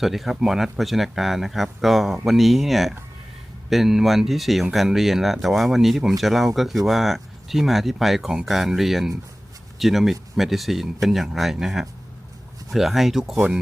สวัสดีครับหมอนัทโภชนาการนะครับ ก็วันนี้เนี่ยเป็นวันที่ 4 ของการเรียนแล้ว แต่ว่าวันนี้ที่ผมจะเล่าก็คือว่าที่มาที่ไปของการเรียน Genomic Medicine เป็นอย่างไรนะฮะเผื่อให้ทุกคน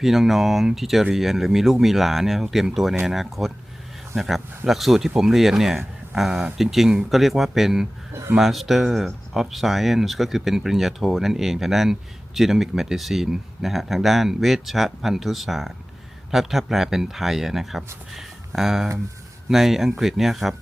พี่ๆน้องๆที่จะเรียนหรือมีลูกมีหลานเนี่ยต้องเตรียมตัวในอนาคตนะครับ หลักสูตรที่ผมเรียนเนี่ยอ่าจริงๆก็เรียกว่าเป็น Master of Science ก็คือเป็นปริญญาโทนั่นเองทางด้าน Genomic Medicine นะฮะทางด้านเวชพันธุศาสตร์ ถ้าถ้าแปลเป็นไทยนะครับ ในอังกฤษเนี่ยครับ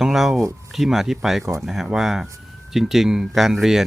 ต้องเล่าที่มาที่ไปก่อนนะฮะว่าจริงๆ การเรียน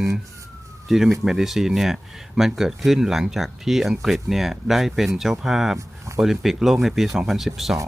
Genomic Medicine เนี่ยมันเกิดขึ้นหลังจากที่อังกฤษเนี่ยได้เป็นเจ้าภาพโอลิมปิกโลกในปี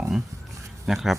2012 นะครับ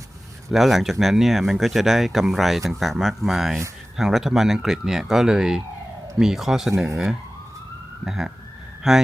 แล้วหลังจากนั้นเนี่ยมันก็จะได้กำไรต่างๆมากมาย ทางรัฐบาลอังกฤษเนี่ยก็เลยมีข้อเสนอ นะฮะให้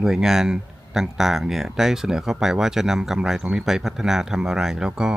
หน่วยงานต่างๆเนี่ยได้เสนอเข้าไปว่าจะนำกำไรตรงนี้ไปพัฒนาทำอะไร แล้วก็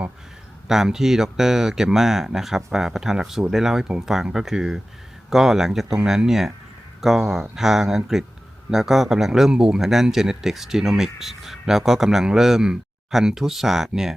ตามที่ดรเกมมานะครับประธานหลักสูตรได้เล่าให้ผมฟังก็คือ ก็หลังจากตรงนั้นเนี่ยก็ทางอังกฤษแล้วก็กำลังเริ่มบูมทางด้าน genetics genomics แล้วก็กำลังเริ่มพันธุศาสตร์เนี่ย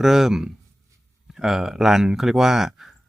เริ่มรันเขาเรียกว่า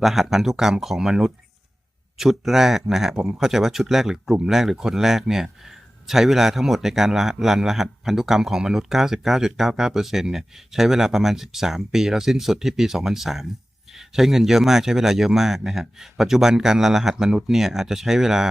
รหัสพันธุกรรมของมนุษย์ ชุดแรกนะฮะผมเข้าใจว่าชุดแรกหรือกลุ่มแรกหรือคนแรกเนี่ยใช้เวลาทั้งหมดในการรันรหัสพันธุกรรมของมนุษย์ 99.99%เนี่ยใช้เวลาประมาณ 13 ปี แล้วสิ้นสุดที่ปี 2003 ใช้เงินเยอะมากใช้เวลาเยอะมากนะฮะปัจจุบันการรันรหัสมนุษย์เนี่ยอาจจะใช้เวลา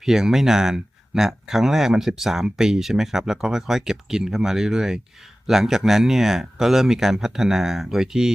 เพียงไม่นานนะครั้งแรกมัน 13 ปีใช่ไหมครับ แล้วก็ค่อยๆ เก็บกินเข้ามาเรื่อยๆ หลังจากนั้นเนี่ยก็เริ่มมีการพัฒนาโดยที่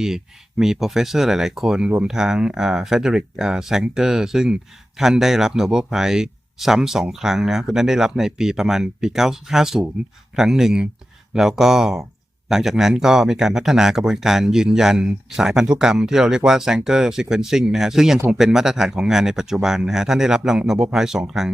มี professor หลาย ๆ คนรวมทั้งเฟเดริกแซงเกอร์ซึ่งท่านได้รับ Nobel Prize ซ้ำสองครั้งนะคือท่านได้รับในปีประมาณปี 950 ครั้งหนึ่ง แล้วก็หลังจากนั้นก็มีการพัฒนากระบวนการยืนยันสายพันธุกรรมที่เราเรียกว่า Sanger sequencing นะฮะซึ่งยังคงเป็นมาตรฐานของงานในปัจจุบันนะฮะท่านได้รับราง Nobel Prize สองครั้ง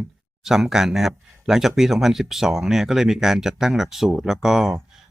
ซ้ำกันนะครับ หลังจากปี 2012 เนี่ยก็เลยมีการจัดตั้งหลักสูตร แล้วก็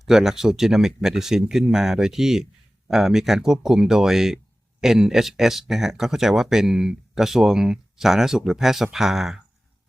เกิดหลักสูตร Genomic Medicine ขึ้นมา โดยที่มีการควบคุมโดย NHS นะฮะ ก็เข้าใจว่าเป็นกระทรวงสาธารณสุขหรือแพทยสภา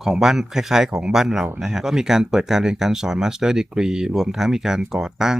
ของบ้านคล้ายๆ ของบ้านเรานะฮะ ก็มีการเปิดการเรียนการสอน Master Degree รวมทั้งมีการก่อตั้ง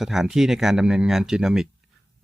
สถานที่ในการดำเนินงานจีโนมิก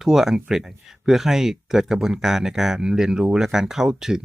ทั่วอังกฤษ เพื่อให้เกิดกระบวนการในการเรียนรู้และการเข้าถึง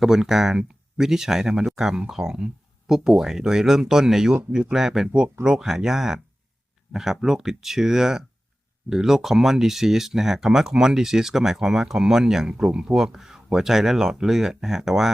กระบวนการวินิจฉัยทางพันธุกรรมของ ผู้ป่วย โดยเริ่มต้นในยุคยุคแรกเป็นพวกโรคหายากนะครับ โรคติดเชื้อ หรือโรค common disease นะฮะคำว่า common disease ก็หมายความว่า common อย่างกลุ่มพวกหัวใจและหลอดเลือดนะฮะ แต่ว่า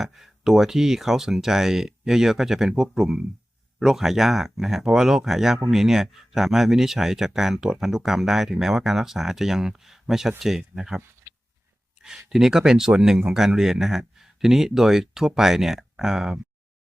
ตัวที่เขาสนใจเยอะๆ ก็จะเป็นพวกกลุ่มโรคหายากนะฮะ เพราะว่าโรคหายากพวกนี้เนี่ยสามารถวินิจฉัยจากการตรวจพันธุกรรมได้ ถึงแม้ว่าการรักษาจะยังไม่ชัดเจนนะครับ ทีนี้ก็เป็นส่วนหนึ่งของการเรียนนะฮะ ทีนี้โดยทั่วไปเนี่ย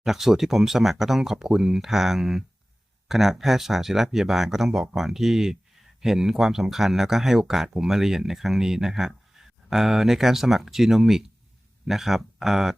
หลักสูตรที่ผมสมัครก็ต้องขอบคุณทางคณะแพทยศาสตร์ศิริราชพยาบาลก็ต้องบอกก่อนที่เห็นความสำคัญแล้วก็ให้โอกาสผมมาเรียนในครั้งนี้นะครับในการสมัครจีโนมิกนะครับ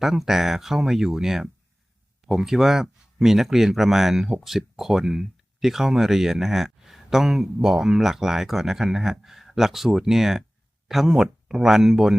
ตั้งแต่เข้ามาอยู่เนี่ยผมคิดว่ามีนักเรียนประมาณ 60 คนที่เข้ามาเรียนนะฮะต้องบอกหลากหลายก่อนนะครับนะฮะหลักสูตรเนี่ยทั้งหมดรันบน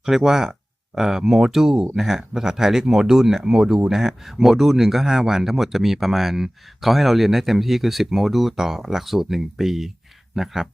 เขาเรียกว่า โมดูลนะฮะภาษาไทยเรียกโมดูลเนี่ยโมดูลนะฮะโมดูลหนึ่งก็ 5 วัน ทั้งหมดจะมีประมาณเขาให้เราเรียนได้เต็มที่คือ 10 โมดูลต่อหลักสูตร 1 ปีนะครับ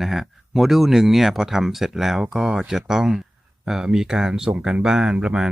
นะฮะโมดูลหนึ่งเนี่ยพอทำเสร็จแล้วก็จะต้องออมีการส่งกันบ้านประมาณ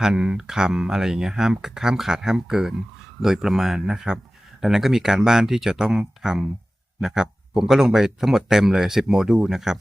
3,000คำอะไรอย่างเงี้ยห้ามห้ามขาดห้ามเกินโดยประมาณนะครับดังนั้นก็มีการบ้านที่จะต้องทำนะครับ ผมก็ลงไปทั้งหมดเต็มเลย 10 โมดูลนะครับ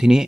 ทีนี้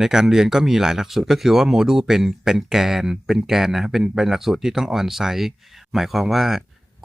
ในการเรียนก็มีหลายหลักสูตรก็คือว่าโมดูลเป็นเป็นแกนเป็นแกนนะเป็นเป็นหลักสูตรที่ต้องออนไซต์หมายความว่า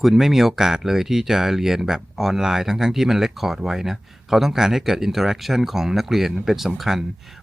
คุณไม่มีโอกาสเลยที่จะเรียนแบบออนไลน์ทั้งๆทที่มันเลคคอร์ดไว้นะ เขาต้องการให้เกิดอินเทอร์แอคชั่นของนักเรียนเป็นสำคัญ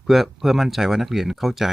เพื่อเพื่อมั่นใจว่านักเรียนเข้าใจ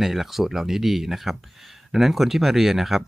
ในหลักสูตรเหล่านี้ดีนะครับ ดังนั้นคนที่มาเรียนนะครับ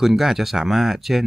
คุณก็อาจจะสามารถเช่น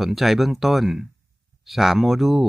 สนใจเบื้องต้น 3 โมดูล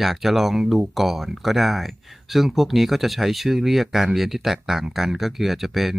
อยากจะลองดูก่อนก็ได้ ซึ่งพวกนี้ก็จะใช้ชื่อเรียกการเรียนที่แตกต่างกันก็คืออาจจะเป็น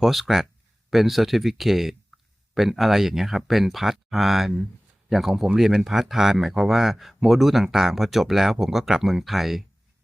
postgrad เป็น certificate เป็นอะไรอย่างเงี้ยครับ เป็น part time อย่างของผมเรียนเป็น part time หมายความว่าโมดูลต่างๆ พอจบแล้วผมก็กลับเมืองไทย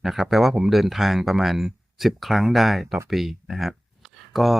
นะครับ แปลว่าผมเดินทางประมาณ 10 ครั้งได้ต่อปีนะครับ ก็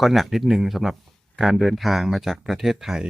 ก็หนักนิดนึงสำหรับการเดินทางมาจากประเทศไทย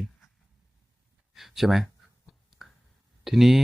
ใช่ไหมทีนี้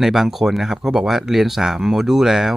ในบางคนนะครับเขาบอกว่าเรียน 3 โมดูลแล้ว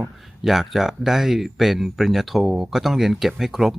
อยากจะได้เป็นปริญญาโทก็ต้องเรียนเก็บให้ครบ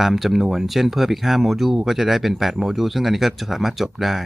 ตามจำนวน เช่นเพิ่มอีก 5 โมดูลก็จะได้เป็น 8 โมดูลซึ่งอันนี้ก็จะสามารถจบได้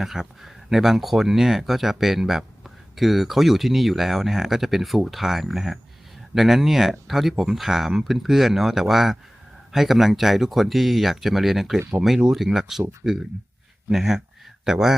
นะครับ ในบางคนเนี่ยก็จะเป็นแบบคือเขาอยู่ที่นี่อยู่แล้วนะฮะก็จะเป็น full time นะฮะดังนั้นเนี่ยเท่าที่ผมถามเพื่อนๆเนาะแต่ว่าให้กำลังใจทุกคนที่อยากจะมาเรียนอังกฤษผมไม่รู้ถึงหลักสูตรอื่นนะฮะแต่ว่า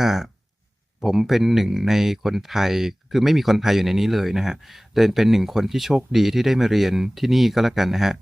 ผมเป็นหนึ่งในคนไทย คือไม่มีคนไทยอยู่ในนี้เลยนะฮะแต่เป็นหนึ่งคนที่โชคดีที่ได้มาเรียนที่นี่ก็แล้วกันนะฮะ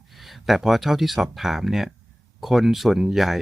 แต่พอเท่าที่สอบถามเนี่ย คนส่วนใหญ่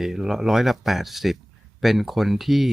ร้อยละ 80 เป็นคนที่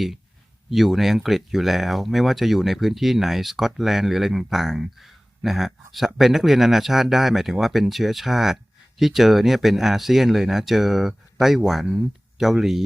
อยู่ในอังกฤษอยู่แล้ว ไม่ว่าจะอยู่ในพื้นที่ไหนสกอตแลนด์หรืออะไรต่างๆนะฮะ เป็นนักเรียนนานาชาติได้หมายถึงว่าเป็นเชื้อชาติ ที่เจอเนี่ยเป็นอาเซียนเลยนะ เจอไต้หวัน เกาหลี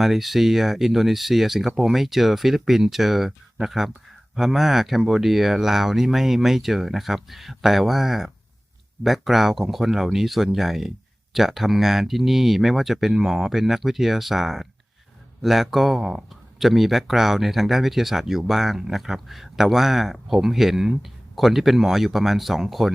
มาเลเซีย อินโดนีเซีย สิงคโปร์ไม่เจอฟิลิปปินส์เจอนะครับพม่าแคนเบเดียลาวนี่ไม่ไม่เจอนะครับ แต่ว่าแบ็กกราวน์ของคนเหล่านี้ส่วนใหญ่จะทำงานที่นี่ไม่ว่าจะเป็นหมอเป็นนักวิทยาศาสตร์ และก็จะมีแบ็กกราวน์ในทางด้านวิทยาศาสตร์อยู่บ้างนะครับ แต่ว่าผมเห็นคนที่เป็นหมออยู่ประมาณ 2 คน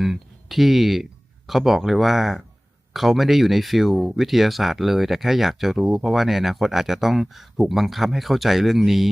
ที่เขาบอกเลยว่า เขาไม่ได้อยู่ในฟิลวิทยาศาสตร์เลย แต่แค่อยากจะรู้ เพราะว่าในอนาคตอาจจะต้องถูกบังคับให้เข้าใจเรื่องนี้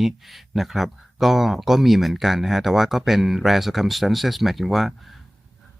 นะครับ ก็ก็มีเหมือนกันนะฮะ แต่ว่าก็เป็น rare circumstances หมายถึงว่า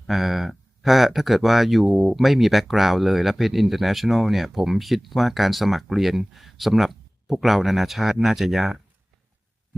เอ่อถ้าถ้าเกิดว่าอยู่ไม่มีแบ็กกราวน์เลย แล้วเป็น international เนี่ย ผมคิดว่าการสมัครเรียนสำหรับพวกเรานานาชาติน่าจะยาก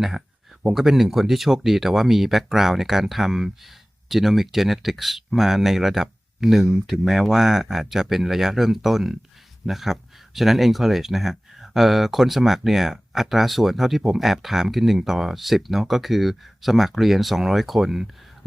นะฮะผมก็เป็นหนึ่งคนที่โชคดี แต่ว่ามีแบ็กกราวน์ในการทำ genomic genetics มาในระดับ หนึ่งถึงแม้ว่าอาจจะเป็นระยะเริ่มต้นนะครับฉะนั้น encourage นะฮะคนสมัครเนี่ยอัตราส่วนเท่าที่ผมแอบถามคือ1ต่อ 10เนาะก็คือสมัครเรียน 200 คน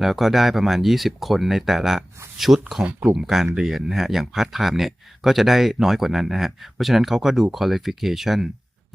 แล้วก็ได้ประมาณ 20 คนในแต่ละชุดของกลุ่มการเรียนนะฮะอย่างพาร์ทไทม์เนี่ยก็จะได้น้อยกว่านั้นนะฮะเพราะฉะนั้นเขาก็ดู qualification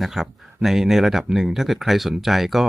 นะครับในในระดับหนึ่งถ้าเกิดใครสนใจก็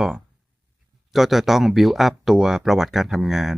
ก็จะต้อง build up ตัวประวัติการทำงาน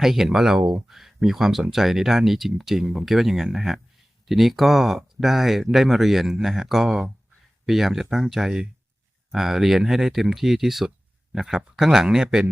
ให้เห็นว่าเรามีความสนใจในด้านนี้จริง ๆ ผมคิดว่าอย่างนั้นนะฮะ ทีนี้ก็ได้ได้มาเรียนนะฮะ ก็พยายามจะตั้งใจเรียนให้ได้เต็มที่ที่สุดนะครับ ข้างหลังเนี่ยเป็น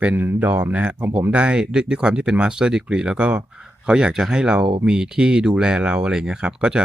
เป็นดอมนะฮะของผมได้ด้วยด้วยความที่เป็นมาสเตอร์ดีกรีแล้วก็เขาอยากจะให้เรามีที่ดูแลเราอะไรเงี้ยครับ ก็จะ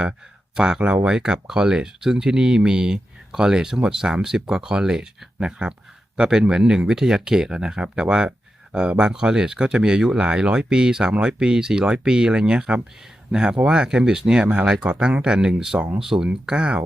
ฝากเราไว้กับคอลเลจซึ่งที่นี่มีคอลเลจทั้งหมด 30 กว่าคอลเลจนะครับ ก็เป็นเหมือนหนึ่งวิทยาเขตแล้วนะครับ แต่ว่า บางคอลเลจก็จะมีอายุหลายร้อยปี 300 ปี 400 ปี อะไรเงี้ยครับนะฮะเพราะว่าเคมบริดจ์เนี่ยมหาลัยก่อตั้งตั้งแต่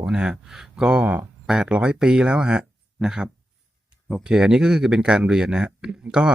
1209 นะฮะก็ 800 ปีแล้วฮะนะครับโอเค อันนี้ก็คือเป็นการเรียนนะฮะก็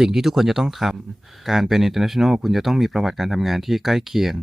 สิ่งที่ทุกคนจะต้องทำการเป็น international คุณจะต้องมีประวัติการทำงานที่ใกล้เคียง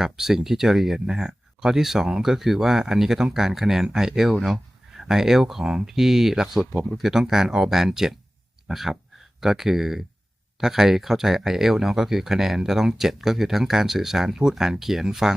กับสิ่งที่จะเรียนนะฮะ ข้อที่ 2 ก็คือว่าอันนี้ก็ต้องการคะแนน IEL เนาะ IEL ของที่หลักสูตรผมก็คือต้องการ all band 7 นะครับ ก็คือ ถ้าใครเข้าใจ IEL เนาะก็คือคะแนนจะต้อง 7 ก็คือทั้งการสื่อสารพูดอ่านเขียนฟัง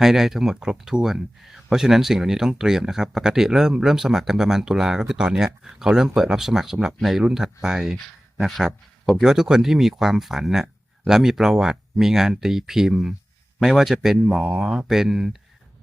ให้ได้ทั้งหมดครบถ้วน เพราะฉะนั้นสิ่งเหล่านี้ต้องเตรียมนะครับ ปกติเริ่มเริ่มสมัครกันประมาณตุลาก็คือตอนนี้เขาเริ่มเปิดรับสมัครสำหรับในรุ่นถัดไปนะครับ ผมคิดว่าทุกคนที่มีความฝันน่ะแล้วมีประวัติมีงานตีพิมพ์ ไม่ว่าจะเป็นหมอเป็น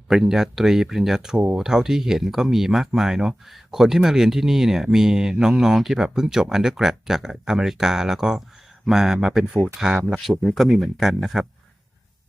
ปริญญาตรี ปริญญาโท เท่าที่เห็นก็มีมากมายเนาะคนที่มาเรียนที่นี่เนี่ยมีน้องๆที่แบบเพิ่งจบ undergrad จากอเมริกาแล้วก็มามาเป็น full time หลักสูตรนี้ก็มีเหมือนกันนะครับ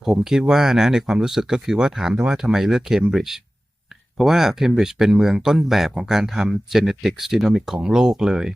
ผมคิดว่านะในความรู้สึกก็คือว่าถามว่าทำไมเลือกเคมบริดจ์เพราะว่าเคมบริดจ์เป็นเมืองต้นแบบของการทำ genetics genomic ของโลกเลย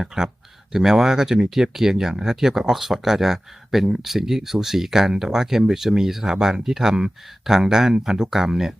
นะครับ ถึงแม้ว่าก็จะมีเทียบเคียงอย่างถ้าเทียบกับออกซฟอร์ดก็อาจจะเป็นสิ่งที่สูสีกัน แต่ว่าเคมบริดจ์จะมีสถาบันที่ทำทางด้านพันธุกรรมเนี่ย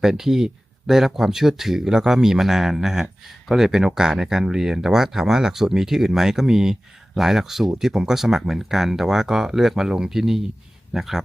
เป็นที่ได้รับความเชื่อถือแล้วก็มีมานานนะฮะ ก็เลยเป็นโอกาสในการเรียน แต่ว่าถามว่าหลักสูตรมีที่อื่นไหมก็มีหลายหลักสูตรที่ผมก็สมัครเหมือนกัน แต่ว่าก็เลือกมาลงที่นี่นะครับ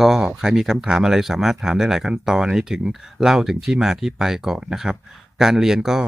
ก็ใครมีคำถามอะไรสามารถถามได้หลายขั้นตอนนี้ถึงเล่าถึงที่มาที่ไปก่อนนะครับ การเรียนก็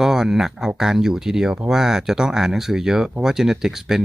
ก็หนักเอาการอยู่ทีเดียว เพราะว่าจะต้องอ่านหนังสือเยอะ เพราะว่า genetics เป็น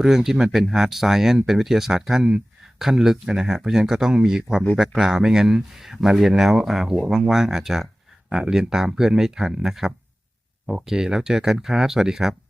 เรื่องที่มันเป็น hard science เป็นวิทยาศาสตร์ขั้นขั้นลึกนะฮะ เพราะฉะนั้นก็ต้องมีความรู้แบ็กกราวด์ไม่งั้นมาเรียนแล้วหัวว่างๆ อาจจะเรียนตามเพื่อนไม่ทันนะครับ โอเค แล้วเจอกันครับ สวัสดีครับ